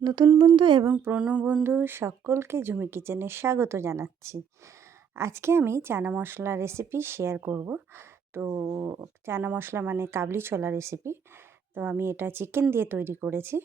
নতুন বন্ধু এবং পুরনো বন্ধু সকলকে ঝুমি কিচেনে স্বাগত জানাচ্ছি। আজকে আমি চানা মশলা রেসিপি শেয়ার করব। তো চানা মশলা মানে কাবলি ছোলা রেসিপি তো আমি এটা চিকেন দিয়ে তৈরি করেছি।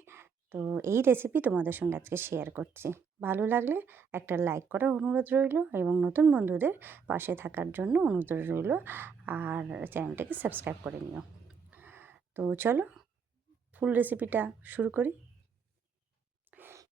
তো এই রেসিপি তোমাদের সঙ্গে আজকে শেয়ার করছি। ভালো লাগলে একটা লাইক করার অনুরোধ রইল এবং নতুন বন্ধুদের পাশে থাকার জন্য অনুরোধ রইল। আর চ্যানেলটাকে সাবস্ক্রাইব করে নিও। তো চলো ফুল রেসিপিটা শুরু করি।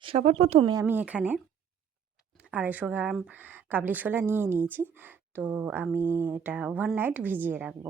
সবার প্রথমে আমি এখানে আড়াইশো গ্রাম কাবলি ছোলা নিয়ে নিয়েছি। তো আমি এটা ওভারনাইট ভিজিয়ে রাখব।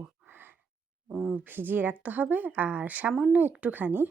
ভিজিয়ে রাখতে হবে আর সামান্য একটুখানি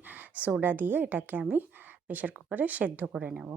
সোডা দিয়ে এটাকে আমি প্রেশার কুকারে সেদ্ধ করে নেব।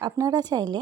আপনারা চাইলে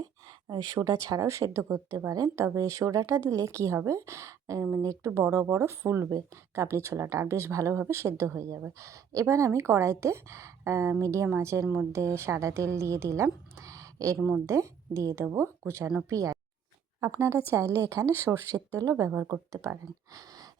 সোডা ছাড়াও সেদ্ধ করতে পারেন। তবে সোডাটা দিলে কি হবে? মানে একটু বড় বড় ফুলবে কাবলি ছোলাটা আর বেশ ভালোভাবে সেদ্ধ হয়ে যাবে। এবার আমি কড়াইতে মিডিয়াম আঁচের মধ্যে সাদা তেল দিয়ে দিলাম। এর মধ্যে দিয়ে দেবো কুচানো পেঁয়াজ। আপনারা চাইলে এখানে সর্ষের তেলও ব্যবহার করতে পারেন।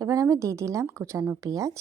এবার আমি দিয়ে দিলাম কুচানো পেঁয়াজ।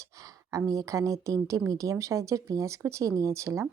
আমি এখানে তিনটে মিডিয়াম সাইজের পেঁয়াজ কুচিয়ে নিয়েছিলাম।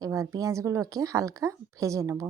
এবার পেঁয়াজগুলোকে হালকা ভেজে নেব।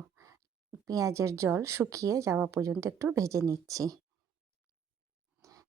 পেঁয়াজের জল শুকিয়ে যাওয়া পর্যন্ত একটু ভেজে নিচ্ছি।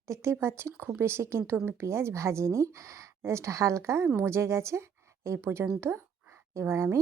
দেখতেই পাচ্ছেন খুব বেশি কিন্তু আমি পেঁয়াজ ভাজিনি। জাস্ট হালকা মজে গেছে এই পর্যন্ত। এবার আমি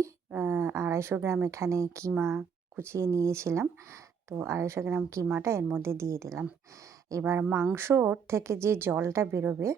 আড়াইশো গ্রাম এখানে কিমা কুচিয়ে নিয়েছিলাম। তো আড়াইশো গ্রাম কিমাটা এর মধ্যে দিয়ে দিলাম। এবার মাংসর থেকে যে জলটা বেরোবে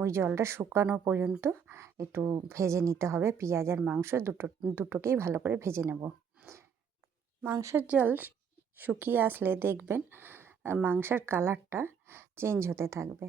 ওই জলটা শুকানো পর্যন্ত একটু ভেজে নিতে হবে। পেঁয়াজ আর মাংস দুটো, দুটোকেই ভালো করে ভেজে নেব। মাংসের জল শুকিয়ে আসলে দেখবেন মাংসের কালারটা চেঞ্জ হতে থাকবে।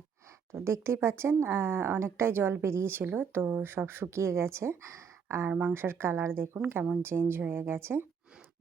তো দেখতেই পাচ্ছেন অনেকটাই জল বেরিয়েছিল, তো সব শুকিয়ে গেছে। আর মাংসের কালার দেখুন কেমন চেঞ্জ হয়ে গেছে।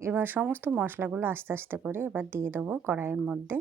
এবার সমস্ত মশলাগুলো আস্তে আস্তে করে এবার দিয়ে দেবো কড়াইয়ের মধ্যে।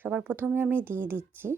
সবার প্রথমে আমি দিয়ে দিচ্ছি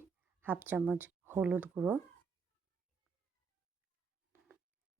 হাফ চামচ হলুদ গুঁড়ো।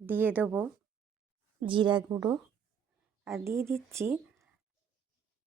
দিয়ে দেবো জিরা গুঁড়ো। আর দিয়ে দিচ্ছি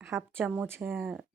হাফ চামচ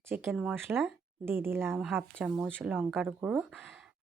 চিকেন মশলা। দিয়ে দিলাম হাফ চামচ লঙ্কার গুঁড়ো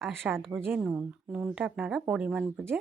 আর স্বাদ বুঝে নুন। নুনটা আপনারা পরিমাণ বুঝে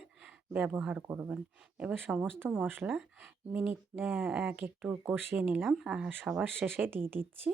ব্যবহার করবেন। এবার সমস্ত মশলা মিনিট এক একটু কষিয়ে নিলাম। আর সবার শেষে দিয়ে দিচ্ছি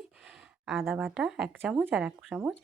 আদা বাটা এক চামচ আর এক চামচ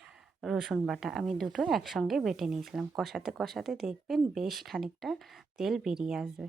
রসুন বাটা আমি দুটো একসঙ্গে বেটে নিয়েছিলাম। কষাতে কষাতে দেখবেন বেশ খানিকটা তেল বেরিয়ে আসবে।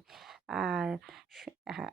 আর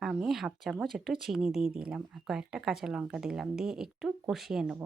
আমি হাফ চামচ একটু চিনি দিয়ে দিলাম আর কয়েকটা কাঁচা লঙ্কা দিলাম, দিয়ে একটু কষিয়ে নেব।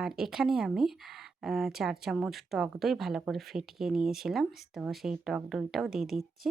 আর এখানে আমি চার চামচ টক দই ভালো করে ফেটিয়ে নিয়েছিলাম। তো সেই টক দইটাও দিয়ে দিচ্ছি।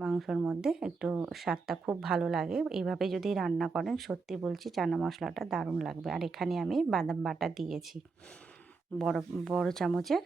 মাংসর মধ্যে একটু স্বাদটা খুব ভালো লাগে। এইভাবে যদি রান্না করেন, সত্যি বলছি, চানা মশলাটা দারুণ লাগবে। আর এখানে আমি বাদাম বাটা দিয়েছি। বড় বড় চামচের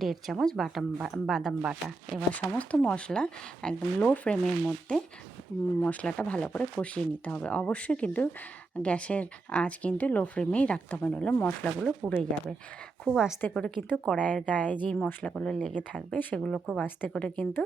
দেড় চামচ বাটাম বাদাম বাটা। এবার সমস্ত মশলা একদম লো ফ্লেমের মধ্যে মশলাটা ভালো করে কষিয়ে নিতে হবে। অবশ্যই কিন্তু গ্যাসের আঁচ কিন্তু লো ফ্লেমেই রাখতে হবে, নইলে মশলাগুলো পুড়ে যাবে। খুব আস্তে করে কিন্তু কড়াইয়ের গায়ে যেই মশলাগুলো লেগে থাকবে, সেগুলো খুব আস্তে করে কিন্তু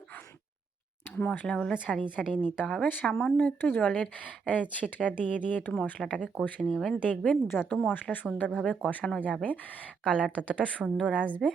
মশলাগুলো ছাড়িয়ে ছাড়িয়ে নিতে হবে। সামান্য একটু জলের ছিটকা দিয়ে দিয়ে একটু মশলাটাকে কষে নেবেন। দেখবেন যত মশলা সুন্দরভাবে কষানো যাবে, কালার ততটা সুন্দর আসবে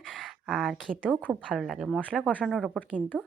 আর খেতেও খুব ভালো লাগে। মশলা কষানোর ওপর কিন্তু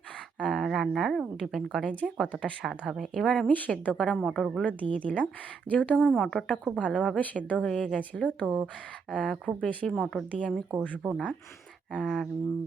রান্নার ডিপেন্ড করে যে কতটা স্বাদ হবে। এবার আমি সেদ্ধ করা মটরগুলো দিয়ে দিলাম। যেহেতু আমার মটরটা খুব ভালোভাবে সেদ্ধ হয়ে গেছিল, তো খুব বেশি মটর দিয়ে আমি কষবো না। আর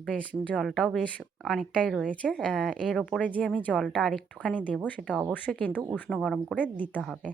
বেশ জলটাও বেশ অনেকটাই রয়েছে। এর ওপরে যে আমি জলটা আরেকটুখানি দেবো, সেটা অবশ্যই কিন্তু উষ্ণ গরম করে দিতে হবে।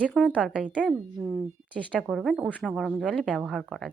যে কোনো তরকারিতে চেষ্টা করবেন উষ্ণ গরম জলই ব্যবহার করার।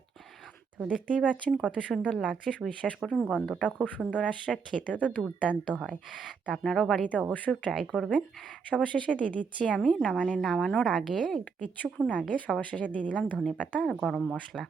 তো দেখতেই পাচ্ছেন কত সুন্দর লাগছে, বিশ্বাস করুন গন্ধটা খুব সুন্দর আসছে আর খেতেও তো দুর্দান্ত হয়। তা আপনারাও বাড়িতে অবশ্যই ট্রাই করবেন। সবার শেষে দিয়ে দিচ্ছি আমি, না মানে নামানোর আগে, কিছুক্ষণ আগে সবার শেষে দিয়ে দিলাম ধনে পাতা আর গরম মশলা।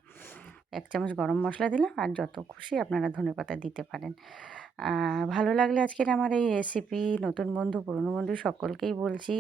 এক চামচ গরম মশলা দিলাম আর যত খুশি আপনারা ধনে পাতা দিতে পারেন। ভালো লাগলে আজকের আমার এই রেসিপি নতুন বন্ধু, পুরনো বন্ধু সকলকেই বলছি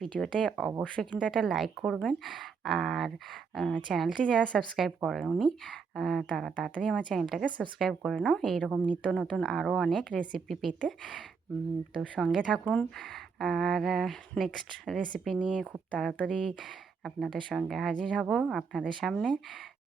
ভিডিওতে অবশ্যই কিন্তু একটা লাইক করবেন। আর চ্যানেলটি যারা সাবস্ক্রাইব করেন উনি তারা তাড়াতাড়ি আমার চ্যানেলটাকে সাবস্ক্রাইব করে নাও। এইরকম নিত্য নতুন আরও অনেক রেসিপি পেতে। তো সঙ্গে থাকুন। আর নেক্সট রেসিপি নিয়ে খুব তাড়াতাড়ি আপনাদের সঙ্গে হাজির হব আপনাদের সামনে।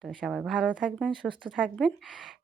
তো সবাই ভালো থাকবেন, সুস্থ থাকবেন।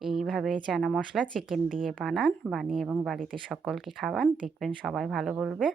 এইভাবে চানা মশলা চিকেন দিয়ে বানান, বানিয়ে এবং বাড়িতে সকলকে খাওয়ান। দেখবেন সবাই ভালো বলবে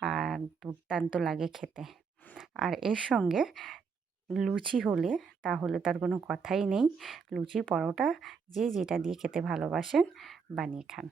আর দুর্দান্ত লাগে খেতে। আর এর সঙ্গে লুচি হলে, তাহলে তার কোনো কথাই নেই। লুচি পরোটা যে যেটা দিয়ে খেতে ভালোবাসেন, বানিয়ে খান।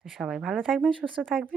তো সবাই ভালো থাকবেন, সুস্থ থাকবেন।